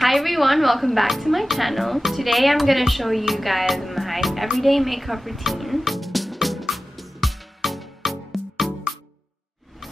Hi everyone, welcome back to my channel. Today I'm gonna show you guys my everyday makeup routine.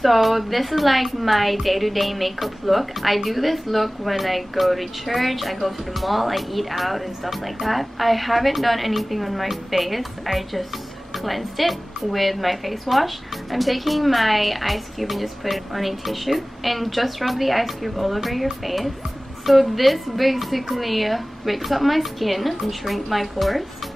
So this is like my day-to-day -day makeup look. I do this look when I go to church, I go to the mall, I eat out and stuff like that. I haven't done anything on my face. I just cleansed it with my face wash. I'm taking my ice cube and just put it on a tissue and just rub the ice cube all over your face. So this basically wakes up my skin and shrink my pores.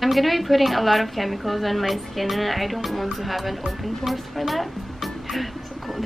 I'm going to be putting a lot of chemicals on my skin and I don't want to have an open pores for that. so cold.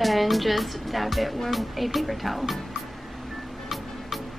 And just dab it with a paper towel.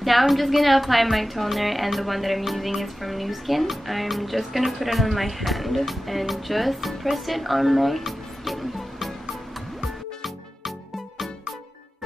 Now I'm just gonna apply my toner and the one that I'm using is from Nuskin. I'm just gonna put it on my hand and just press it on my skin.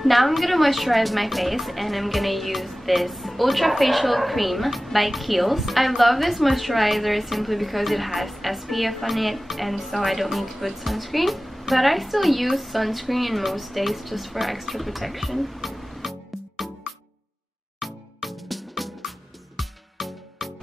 Now I'm gonna moisturize my face and I'm gonna use this Ultra Facial Cream by Kiehl's. I love this moisturizer simply because it has SPF on it and so I don't need to put sunscreen. But I still use sunscreen in most days just for extra protection.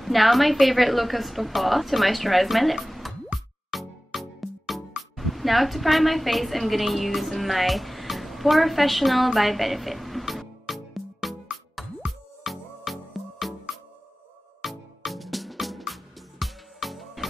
Now my favorite Lucas Papaw to moisturize my lip. Now to prime my face, I'm gonna use my POREfessional by Benefit.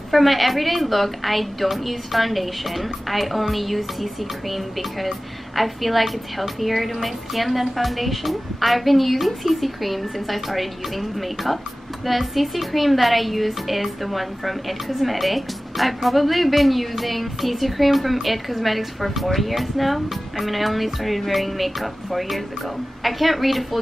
For my everyday look, I don't use foundation. I only use CC cream because I feel like it's healthier to my skin than foundation. I've been using CC cream since I started using makeup. The CC cream that I use is the one from IT Cosmetics. I've probably been using CC cream from IT Cosmetics for four years now. I mean, I only started wearing makeup four years ago. I can't read a full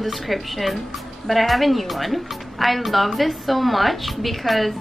description, but I have a new one. I love this so much because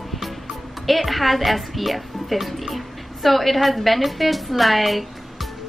it has SPF 50. So it has benefits like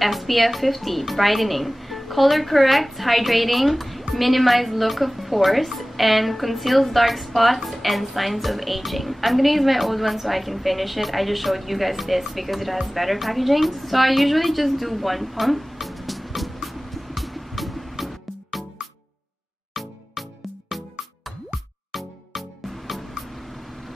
SPF 50, brightening, color corrects, hydrating, minimize look of pores, and conceals dark spots and signs of aging. I'm gonna use my old one so I can finish it. I just showed you guys this because it has better packaging. So I usually just do one pump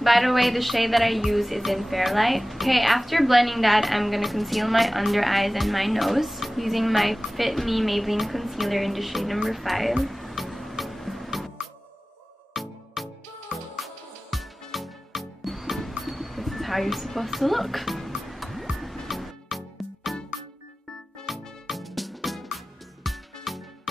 By the way, the shade that I use is in Fair Light. Okay, after blending that, I'm to conceal my under eyes and my nose using my Fit Me Maybelline Concealer in the shade number 5. This is how you're supposed to look.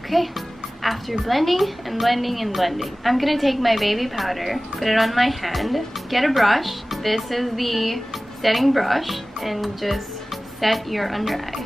Okay, after blending and blending and blending. I'm gonna take my baby powder, put it on my hand, get a brush. This is the setting brush and just set your under eye.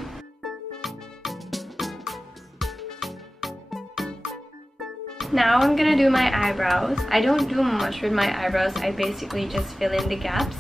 Now I'm gonna do my eyebrows. I don't do much with my eyebrows, I basically just fill in the gaps.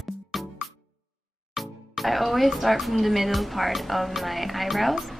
I always start from the middle part of my eyebrows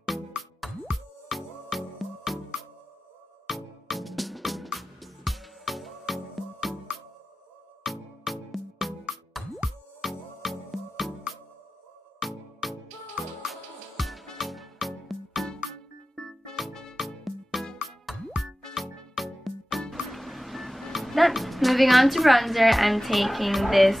Moving on to bronzer, I'm taking this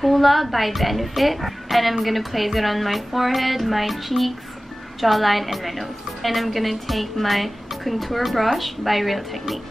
Hoola by Benefit and I'm to place it on my forehead, my cheeks, jawline, and my nose. And I'm to take my contour brush by Real Technique.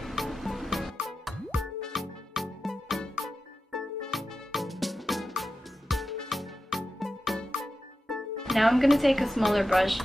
Now I'm to take a smaller brush.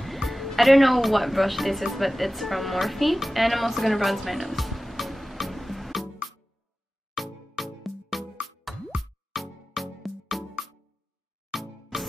I don't know what brush this is, but it's from Morphe. And I'm also to bronze my nose.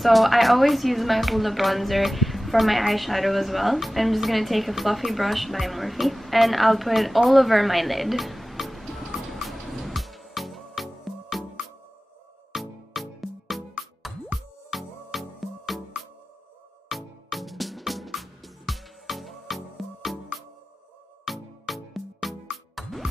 So I always use my Hoola bronzer for my eyeshadow as well. I'm just going to take a fluffy brush by Morphe and I'll put it all over my lid.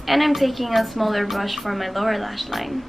And I'm taking a smaller brush for my lower lash line.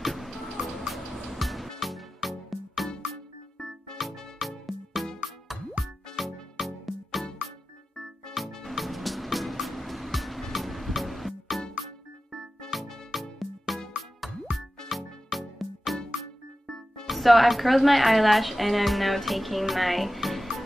So I've curled my eyelash and I'm now taking my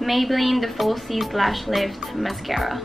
Maybelline The Full Falsies Lash Lift Mascara.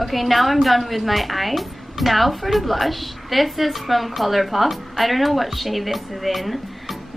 Okay, now I'm done with my eyes. Now for the blush. This is from Colourpop. I don't know what shade this is in,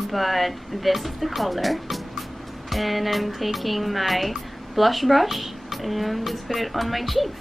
but this is the color. And I'm taking my blush brush and just put it on my cheeks.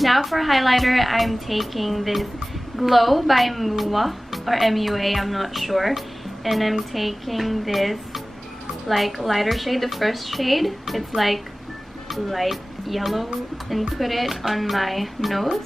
Now for highlighter, I'm taking this Glow by MUA or MUA, I'm not sure. And I'm taking this like lighter shade, the first shade. It's like light yellow and put it on my nose.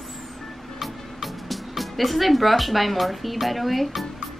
This is a brush by Morphe, by the way,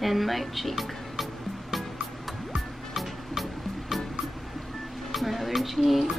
and my cheek. My other cheek.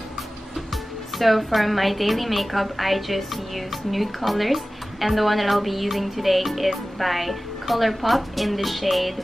So for my daily makeup, I just use nude colors and the one that I'll be using today is by Colourpop in the shade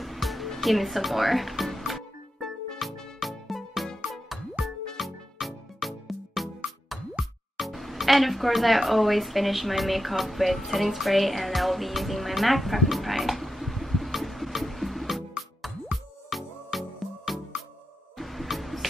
Give Me Some More. And of course I always finish my makeup with setting spray and I will be using my MAC Prep and Prime.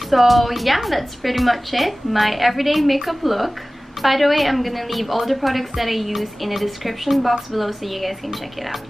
So yeah, that's pretty much it. My everyday makeup look. By the way, I'm gonna leave all the products that I use in the description box below so you guys can check it out.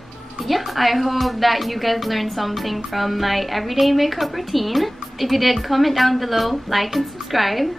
Yeah, I hope that you guys learned something from my everyday makeup routine. If you did, comment down below, like and subscribe.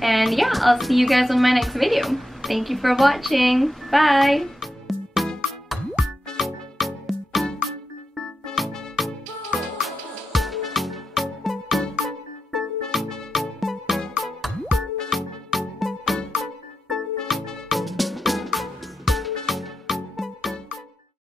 And yeah, I'll see you guys on my next video. Thank you for watching. Bye!